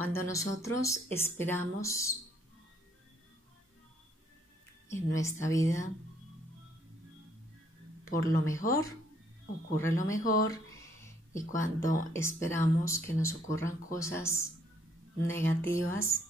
Cuando nosotros esperamos en nuestra vida por lo mejor, ocurre lo mejor y cuando esperamos que nos ocurran cosas negativas,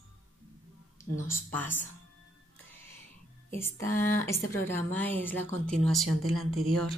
nos pasa. este programa es la continuación del anterior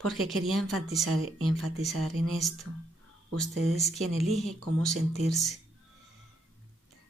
porque quería enfatizar, enfatizar en esto. Usted es quien elige cómo sentirse.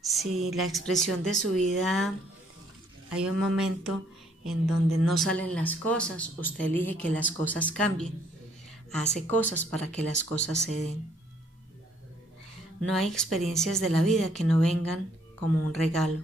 Si la expresión de su vida hay un momento en donde no salen las cosas, usted elige que las cosas cambien, hace cosas para que las cosas se den. No hay experiencias de la vida que no vengan como un regalo,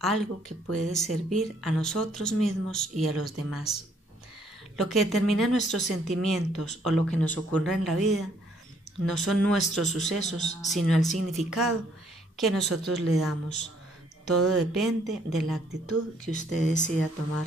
algo que puede servir a nosotros mismos y a los demás. Lo que determina nuestros sentimientos o lo que nos ocurre en la vida no son nuestros sucesos, sino el significado que nosotros le damos. Todo depende de la actitud que usted decida tomar.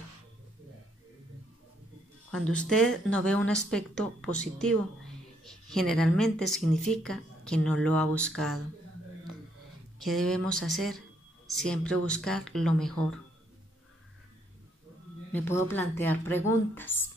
Cuando usted no ve un aspecto positivo, generalmente significa que no lo ha buscado. ¿Qué debemos hacer? Siempre buscar lo mejor. Me puedo plantear preguntas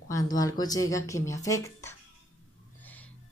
cuando algo llega que me afecta.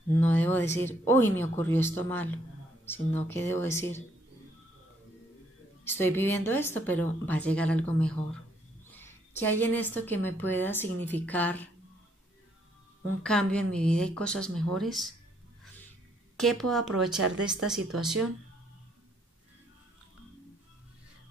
No debo decir, hoy me ocurrió esto malo, sino que debo decir, estoy viviendo esto, pero va a llegar algo mejor. ¿Qué hay en esto que me pueda significar un cambio en mi vida y cosas mejores? ¿Qué puedo aprovechar de esta situación?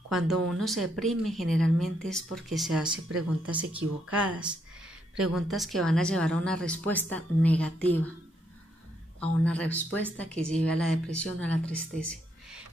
Cuando uno se deprime generalmente es porque se hace preguntas equivocadas, preguntas que van a llevar a una respuesta negativa, a una respuesta que lleve a la depresión o a la tristeza.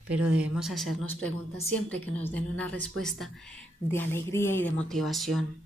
Pero debemos hacernos preguntas siempre que nos den una respuesta de alegría y de motivación.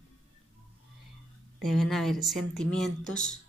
Deben haber sentimientos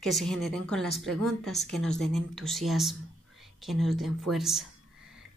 que se generen con las preguntas que nos den entusiasmo, que nos den fuerza.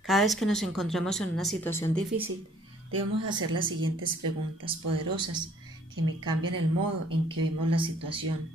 Cada vez que nos encontremos en una situación difícil, debemos hacer las siguientes preguntas poderosas que me cambian el modo en que vemos la situación.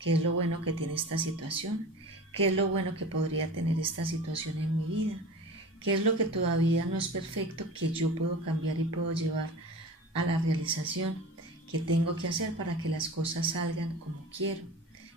¿Qué es lo bueno que tiene esta situación? ¿Qué es lo bueno que podría tener esta situación en mi vida? ¿Qué es lo que todavía no es perfecto que yo puedo cambiar y puedo llevar a la realización? ¿Qué tengo que hacer para que las cosas salgan como quiero?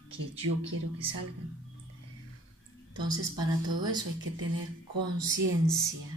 Que yo quiero que salgan. Entonces, para todo eso hay que tener conciencia,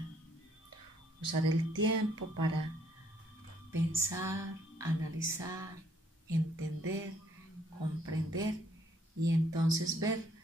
usar el tiempo para pensar, analizar, entender, comprender y entonces ver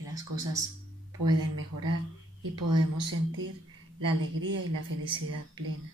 que las cosas pueden mejorar y podemos sentir la alegría y la felicidad plena.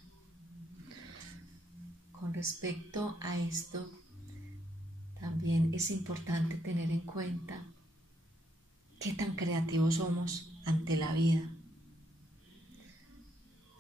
Con respecto a esto, también es importante tener en cuenta qué tan creativos somos ante la vida.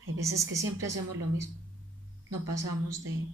Hay veces que siempre hacemos lo mismo, no pasamos de,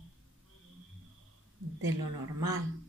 de lo normal.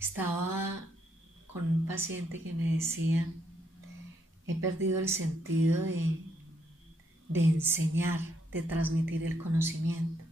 Estaba con un paciente que me decía, he perdido el sentido de, de enseñar, de transmitir el conocimiento.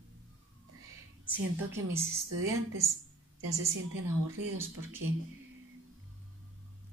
Siento que mis estudiantes ya se sienten aburridos porque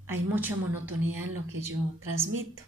hay mucha monotonía en lo que yo transmito.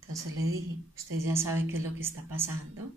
Entonces le dije, usted ya sabe qué es lo que está pasando.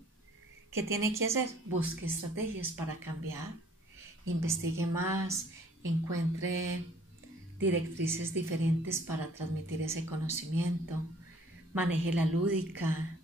¿Qué tiene que hacer? Busque estrategias para cambiar, investigue más, encuentre directrices diferentes para transmitir ese conocimiento, maneje la lúdica,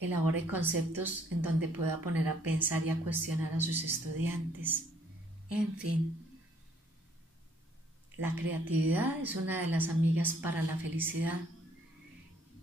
elabore conceptos en donde pueda poner a pensar y a cuestionar a sus estudiantes. En fin, la creatividad es una de las amigas para la felicidad.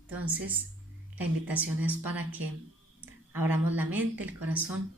Entonces, la invitación es para que abramos la mente, el corazón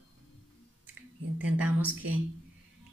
y entendamos que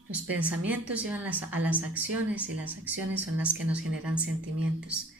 Los pensamientos llevan a las acciones y las acciones son las que nos generan sentimientos.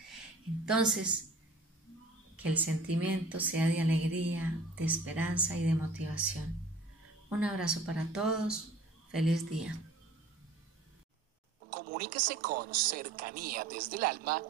Entonces, que el sentimiento sea de alegría, de esperanza y de motivación. Un abrazo para todos. Feliz día. Comuníquese con cercanía desde el alma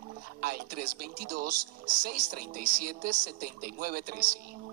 al 322-637-7913.